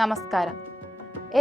നമസ്കാരം.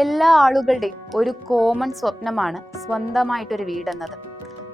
എല്ലാ ആളുകളുടെയും ഒരു കോമൺ സ്വപ്നമാണ് സ്വന്തമായിട്ടൊരു വീടെന്നത്.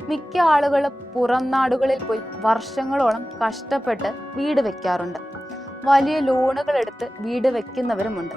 മിക്ക ആളുകളും പുറം നാടുകളിൽ പോയി വർഷങ്ങളോളം കഷ്ടപ്പെട്ട് വീട് വെക്കാറുണ്ട്. വലിയ ലോണുകൾ എടുത്ത് വീട് വെക്കുന്നവരുമുണ്ട്.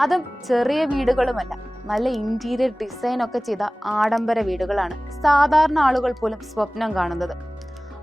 അതും ചെറിയ വീടുകളുമല്ല നല്ല ഇന്റീരിയർ ഡിസൈൻ ഒക്കെ ചെയ്ത ആഡംബര വീടുകളാണ് സാധാരണ ആളുകൾ പോലും സ്വപ്നം കാണുന്നത്.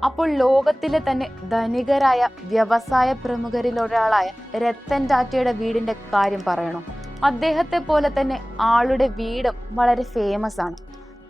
അപ്പോൾ ലോകത്തിലെ തന്നെ ധനികരായ വ്യവസായ പ്രമുഖരിൽ ഒരാളായ രത്തൻ ടാറ്റയുടെ വീടിന്റെ കാര്യം പറയണോ? അദ്ദേഹത്തെ പോലെ തന്നെ ആളുടെ വീടും വളരെ ഫേമസ് ആണ്.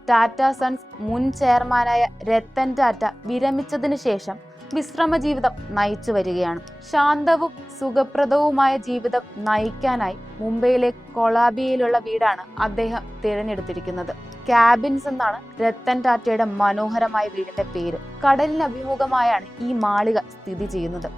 ടാറ്റ സൺസ് മുൻ ചെയർമാനായ രത്തൻ ടാറ്റ വിരമിച്ചതിന് ശേഷം വിശ്രമ ജീവിതം നയിച്ചു വരികയാണ്. ശാന്തവും സുഖപ്രദവുമായ ജീവിതം നയിക്കാനായി മുംബൈയിലെ കൊളാബിയയിലുള്ള വീടാണ് അദ്ദേഹം തിരഞ്ഞെടുത്തിരിക്കുന്നത്. ക്യാബിൻസ് എന്നാണ് രത്തൻ ടാറ്റയുടെ മനോഹരമായ വീടിന്റെ പേര്. കടലിന് അഭിമുഖമായാണ് ഈ മാളിക സ്ഥിതി ചെയ്യുന്നത്.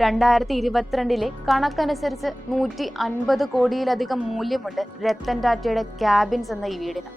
രണ്ടായിരത്തി ഇരുപത്തിരണ്ടിലെ കണക്കനുസരിച്ച് നൂറ്റി അൻപത് കോടിയിലധികം മൂല്യമുണ്ട് രത്തൻ ടാറ്റയുടെ ക്യാബിൻസ് എന്ന ഈ വീടിന്.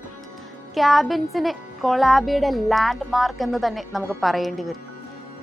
ക്യാബിൻസിനെ കൊളാബിയുടെ ലാൻഡ് മാർക്ക് എന്ന് തന്നെ നമുക്ക് പറയേണ്ടി വരും.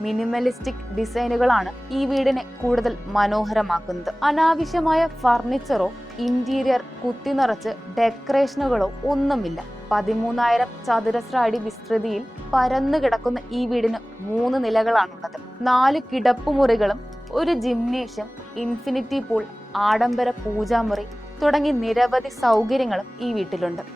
മിനിമലിസ്റ്റിക് ഡിസൈനുകളാണ് ഈ വീടിനെ കൂടുതൽ മനോഹരമാക്കുന്നത്. അനാവശ്യമായ ഫർണിച്ചറോ ഇന്റീരിയർ കുത്തിനിറച്ച് ഡെക്കറേഷനുകളോ ഒന്നുമില്ല. പതിമൂന്നായിരം ചതുരശ്ര അടി വിസ്തൃതിയിൽ പരന്നു കിടക്കുന്ന ഈ വീടിന് മൂന്ന് നിലകളാണുള്ളത്. നാല് കിടപ്പുമുറികളും ഒരു ജിംനേഷ്യം ഇൻഫിനിറ്റി പൂൾ ആഡംബര പൂജാമുറി തുടങ്ങി നിരവധി സൗകര്യങ്ങളും ഈ വീട്ടിലുണ്ട്.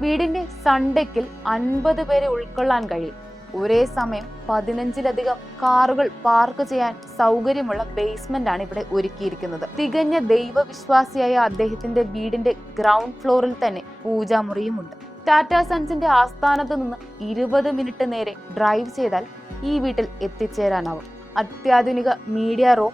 വീടിന്റെ സൺഡെക്കിൽ അൻപത് പേരെ ഉൾക്കൊള്ളാൻ കഴിയും. ഒരേ സമയം പതിനഞ്ചിലധികം കാറുകൾ പാർക്ക് ചെയ്യാൻ സൗകര്യമുള്ള ബേസ്മെന്റ് ആണ് ഇവിടെ ഒരുക്കിയിരിക്കുന്നത്. തികഞ്ഞ ദൈവവിശ്വാസിയായ അദ്ദേഹത്തിന്റെ വീടിന്റെ ഗ്രൗണ്ട് ഫ്ലോറിൽ തന്നെ പൂജാമുറിയുമുണ്ട്. ടാറ്റ സൺസിന്റെ ആസ്ഥാനത്ത് നിന്ന് ഇരുപത് മിനിറ്റ് നേരെ ഡ്രൈവ് ചെയ്താൽ ഈ വീട്ടിൽ എത്തിച്ചേരാനാവും. അത്യാധുനിക മീഡിയ റൂം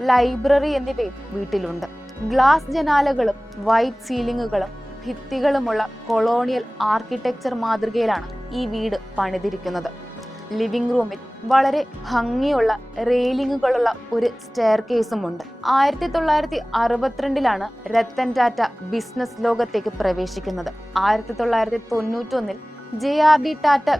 ലൈബ്രറി എന്നിവയും വീട്ടിലുണ്ട്. ഗ്ലാസ് ജനാലകളും വൈറ്റ് സീലിംഗുകളും ഭിത്തികളുമുള്ള കൊളോണിയൽ ആർക്കിടെക്ചർ മാതൃകയിലാണ് ഈ വീട് പണിതിരിക്കുന്നത്. ലിവിംഗ് റൂമിൽ വളരെ ഭംഗിയുള്ള റെയിലിങ്ങുകളുള്ള ഒരു സ്റ്റെയർ കേസും ഉണ്ട് ആയിരത്തി തൊള്ളായിരത്തി അറുപത്തിരണ്ടിലാണ് രത്തൻ ടാറ്റ ബിസിനസ് ലോകത്തേക്ക് പ്രവേശിക്കുന്നത്. ആയിരത്തി തൊള്ളായിരത്തി തൊണ്ണൂറ്റൊന്നിൽ ജെ ആർ ഡി ടാറ്റ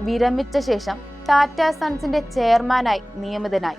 വിരമിച്ച ശേഷം ടാറ്റ സൺസിന്റെ ചെയർമാനായി നിയമിതനായി.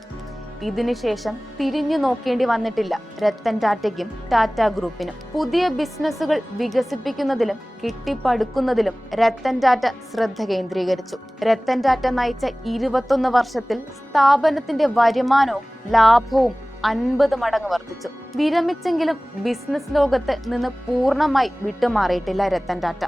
ഇതിനുശേഷം തിരിഞ്ഞു നോക്കേണ്ടി വന്നിട്ടില്ല രത്തൻ ടാറ്റയ്ക്കും ടാറ്റ ഗ്രൂപ്പിനും. പുതിയ ബിസിനസ്സുകൾ വികസിപ്പിക്കുന്നതിലും കിട്ടിപ്പടുക്കുന്നതിലും രത്തൻ ടാറ്റ ശ്രദ്ധ കേന്ദ്രീകരിച്ചു. രത്തൻ ടാറ്റ നയിച്ച ഇരുപത്തൊന്ന് വർഷത്തിൽ സ്ഥാപനത്തിന്റെ വരുമാനവും ലാഭവും അൻപത് മടങ്ങ് വർദ്ധിച്ചു. വിരമിച്ചെങ്കിലും ബിസിനസ് ലോകത്ത് നിന്ന് പൂർണമായി വിട്ടുമാറിയിട്ടില്ല രത്തൻ ടാറ്റ.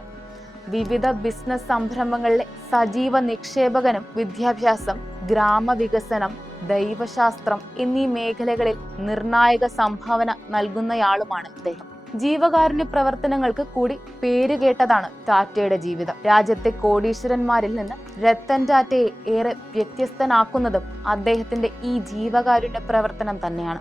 വിവിധ ബിസിനസ് സംരംഭങ്ങളിലെ സജീവ നിക്ഷേപകനും വിദ്യാഭ്യാസം ഗ്രാമവികസനം ദൈവശാസ്ത്രം എന്നീ മേഖലകളിൽ നിർണായക സംഭാവന നൽകുന്നയാളുമാണ് ഇദ്ദേഹം. ജീവകാരുണ്യ പ്രവർത്തനങ്ങൾക്ക് കൂടി പേരുകേട്ടതാണ് ടാറ്റയുടെ ജീവിതം. രാജ്യത്തെ കോടീശ്വരന്മാരിൽ നിന്ന് രത്തൻ ടാറ്റയെ ഏറെ വ്യത്യസ്തനാക്കുന്നതും അദ്ദേഹത്തിന്റെ ഈ ജീവകാരുണ്യ പ്രവർത്തനം തന്നെയാണ്.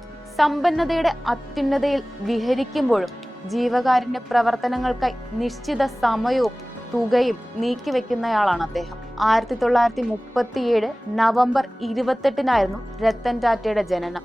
സമ്പന്നതയുടെ അത്യുന്നതയിൽ വിഹരിക്കുമ്പോഴും ജീവകാരുണ്യ പ്രവർത്തനങ്ങൾക്കായി നിശ്ചിത സമയവും തുകയും നീക്കിവെക്കുന്നയാളാണ് അദ്ദേഹം. ആയിരത്തി തൊള്ളായിരത്തി മുപ്പത്തിയേഴ് നവംബർ ഇരുപത്തെട്ടിനായിരുന്നു രത്തൻ ടാറ്റയുടെ ജനനം.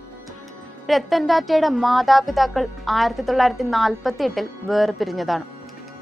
രത്തൻ ടാറ്റയുടെ മാതാപിതാക്കൾ ആയിരത്തി തൊള്ളായിരത്തി നാൽപ്പത്തി എട്ടിൽ വേർപിരിഞ്ഞതാണ്.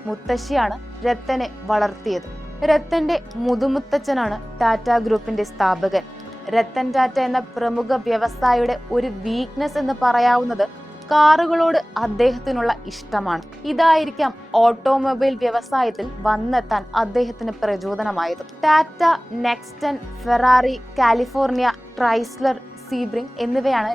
മുത്തശ്ശിയാണ് രത്തനെ വളർത്തിയത്. രത്തന്റെ മുതുമുത്തച്ഛനാണ് ടാറ്റ ഗ്രൂപ്പിന്റെ സ്ഥാപകൻ. രത്തൻ ടാറ്റ എന്ന പ്രമുഖ വ്യവസായിയുടെ ഒരു വീക്ക്നെസ് എന്ന് പറയാവുന്നത് കാറുകളോട് അദ്ദേഹത്തിനുള്ള ഇഷ്ടമാണ്. ഇതായിരിക്കാം ഓട്ടോമൊബൈൽ വ്യവസായത്തിൽ വന്നെത്താൻ അദ്ദേഹത്തിന് പ്രചോദനമായത്. Tata Nexon Ferrari California Chrysler Sebring എന്നിവയാണ്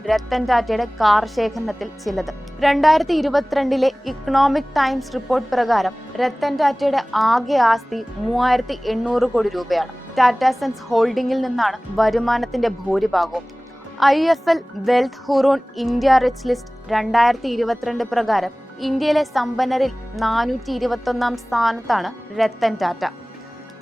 രത്തൻ ടാറ്റയുടെ കാർ ശേഖരണത്തിൽ ചിലത്. രണ്ടായിരത്തി ഇരുപത്തിരണ്ടിലെ ഇക്കണോമിക് ടൈംസ് റിപ്പോർട്ട് പ്രകാരം രത്തൻ ടാറ്റയുടെ ആകെ ആസ്തി മൂവായിരത്തി എണ്ണൂറ് കോടി രൂപയാണ്. ടാറ്റ സെൻസ് ഹോൾഡിംഗിൽ നിന്നാണ് വരുമാനത്തിന്റെ ഭൂരിഭാഗവും. I F L wealth Hurun India rich list രണ്ടായിരത്തി ഇരുപത്തിരണ്ട് പ്രകാരം ഇന്ത്യയിലെ സമ്പന്നരിൽ നാനൂറ്റി ഇരുപത്തൊന്നാം സ്ഥാനത്താണ് രത്തൻ ടാറ്റ.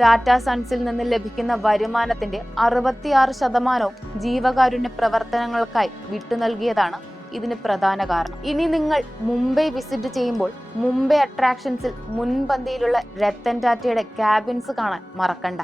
ടാറ്റ സൺസിൽ നിന്ന് ലഭിക്കുന്ന വരുമാനത്തിന്റെ അറുപത്തിയാറ് ശതമാനവും ജീവകാരുണ്യ പ്രവർത്തനങ്ങൾക്കായി വിട്ടു നൽകിയതാണ് ഇതിന് പ്രധാന കാരണം. ഇനി നിങ്ങൾ മുംബൈ വിസിറ്റ് ചെയ്യുമ്പോൾ മുംബൈ അട്രാക്ഷൻസിൽ മുൻപന്തിയിലുള്ള രത്തൻ ടാറ്റയുടെ ക്യാബിൻസ് കാണാൻ മറക്കണ്ട.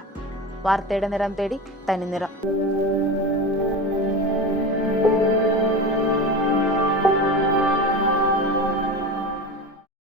വാർത്തയുടെ നിറം തേടി തനിനിറം.